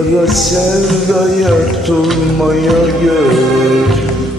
kara sevdaya tutulmaya gör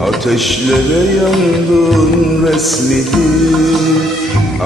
Ateşlere yandın resmidir.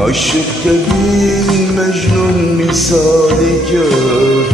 Aşık dediğin Mecnun misali gör.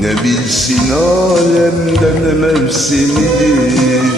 Ne bilsin alemde ne mevsimidir.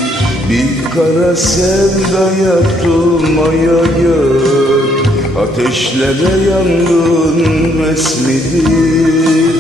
Bir kara sevdaya tutulmaya gör Ateşlere yangın resmidir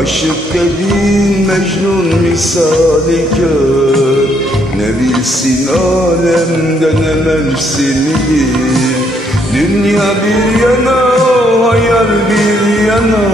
Aşık dediğin Mecnun misali kör. Ne bilsin alemde ne mevsimidir Dünya bir yana o hayal bir yana.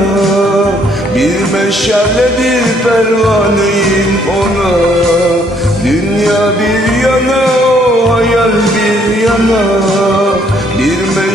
Bir meşaledir pervaneyim ona. Dünya bir yana o hayal bir yana. Bir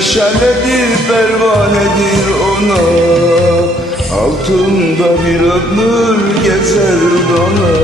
meşaledir pervanedir ona Altında bir ömür gezer dona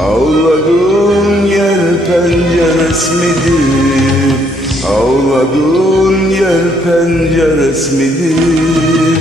Ağladığın yer penceresi midir? Ağladığın yer penceresi midir?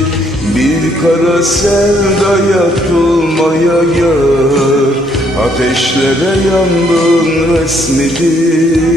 Bir kara sevdaya tutulmaya gör Ateşlere yandın resmidir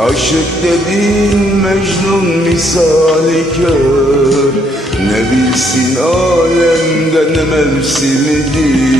Aşık dediğin Mecnun misali kör. Ne bilsin alemde ne mevsimidir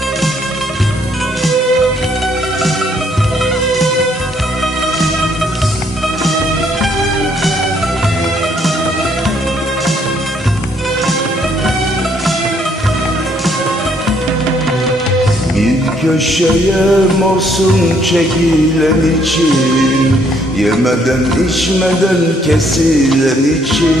köşeye mosun çekilen için Yemeden içmeden kesilen için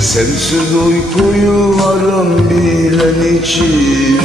Sensiz uykuyu haram bilen için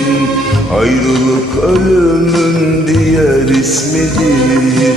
Ayrılık ölümün diğer ismidir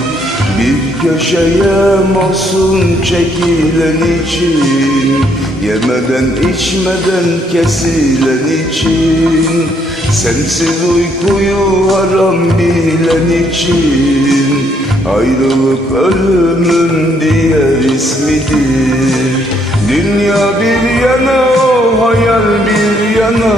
Bir köşeye mosun çekilen için Yemeden içmeden kesilen için Sensiz uykuyu haram bilen için Ayrılık ölümün diğer ismidir. Dünya bir yana o hayal bir yana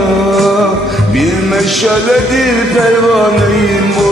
Bir meşaledir pervaneyim buna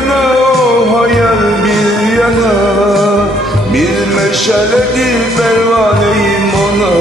yana o hayal bir yana Bir meşaledir pervaneyim ona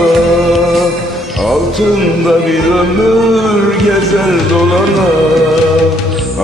Altında bir ömür gezer dolana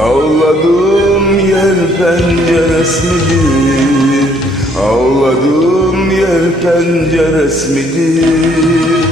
Ağladığım yer penceresi midir? Ağladığım yer penceresi midir?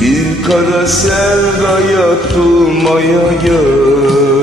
Bir kara sevdaya tutulmaya gör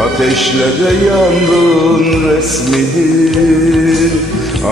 Ateşlere yandın resmidir.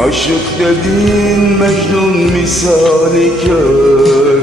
Aşık dediğin Mecnun misali kör.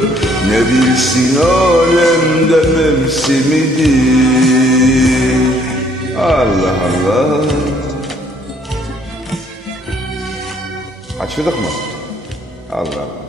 Ne bilsin alemde mevsimidir. Allah Allah. Açıldık mı? Allah Allah